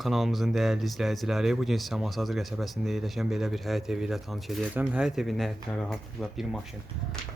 Kanalımızın dəyərli izləyiciləri, bu gün sizə Masazır qəsəbəsində yerləşən belə bir həyət evi ilə tanış edəcəm. Həyət evinin həyətinə rahatlıqla bir maşın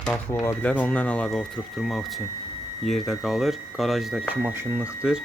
daxil ola bilər. Ondan əlavə oturub durmaq üçün yerdə qalır. Qarajda 2 maşınlıqdır.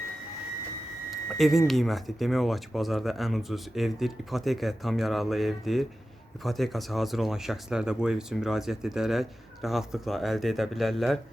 Evin qiyməti demək olar ki, bazarda ən ucuz evdir. İpotekaya tam yararlı evdir. İpotekası hazır olan şəxslər də bu ev üçün müraciət edərək rahatlıqla əldə edə bilərlər.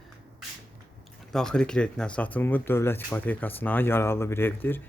Daxili kreditlə satılmır, dövlət ipotekasına yararlı bir evdir.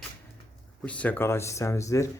Bu hissə qaraj hissəmizdir.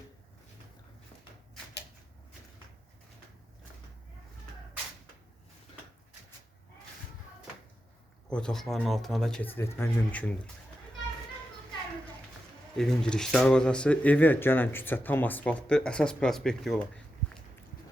Otaqların altına da keçid etmək mümkündür. Evin giriş darvazası, evə gələn küçə tam asfaltdır. Əsas prospekt yolu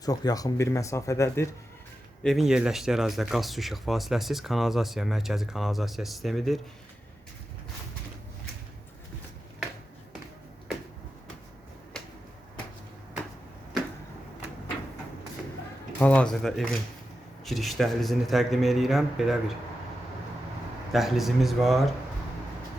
çox yaxın bir məsafədədir. Evin yerləşdiyi ərazidə qaz su işıq fasiləsiz kanalizasiya, mərkəzi kanalizasiya sistemidir. Hal-hazırda evin giriş dəhlizini təqdim edirəm. Belə bir dəhlizimiz var.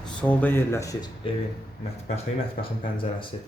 Solda yerləşir evin mətbəxi, mətbəxin pəncərəsi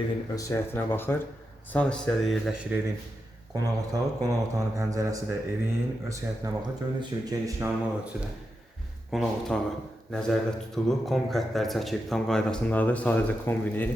evin öz həyətinə baxır. Sağ hissədə yerləşir evin qonaq otağı, qonaq otağının pəncərəsi də evin öz həyətinə baxır. Gördüyünüz kimi geniş normal ölçüdə qonaq otağı nəzərdə tutulub. Kombi xəttləri çəkib tam qaydasındadır. Sadəcə kombini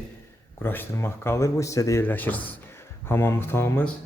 quraşdırmaq qalır. Bu hissədə yerləşir hamam otağımız.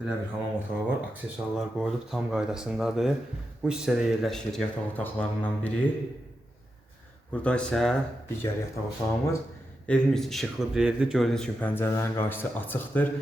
Belə bir hamam otağı var. Aksesuarlar qoyulub tam qaydasındadır. Bu hissədə yerləşir yataq otaqlarından biri. Burada isə digər yataq otağımız. Evimiz işıqlı bir evdir. Gördüyünüz kimi pəncərələrin qarşısı açıqdır.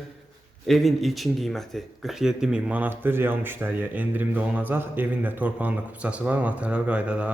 Evin ilkin qiyməti 47 min manatdır. Real müştəriyə endirimdə olunacaq. Evin də torpağında kupçası var. Notarial qaydada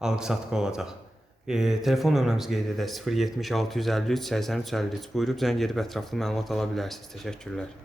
alıq-satqı olacaq. E, telefon nömrəmizi qeyd edək. 070 653 83 53. Buyurub zəng edib ətraflı məlumat ala bilərsiniz. Təşəkkürlər.